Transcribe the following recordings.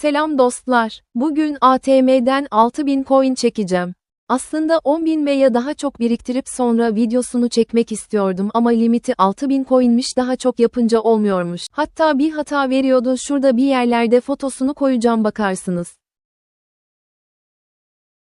Selam dostlar. Bugün ATM'den 6000 coin çekeceğim. Aslında 10.000 veya daha çok biriktirip sonra videosunu çekmek istiyordum ama limiti 6000 coinmiş daha çok yapınca olmuyormuş. Hatta bir hata veriyordu şurada bir yerlerde fotosunu koyacağım bakarsınız.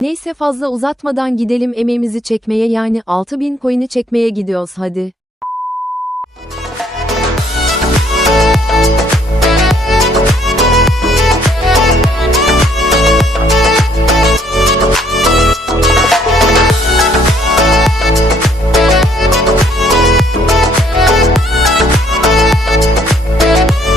Neyse fazla uzatmadan gidelim emeğimizi çekmeye yani 6000 coin'i çekmeye gidiyoruz hadi.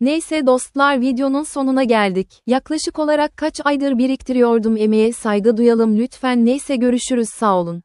Neyse dostlar videonun sonuna geldik. Yaklaşık olarak kaç aydır biriktiriyordum emeğe saygı duyalım lütfen neyse görüşürüz sağ olun.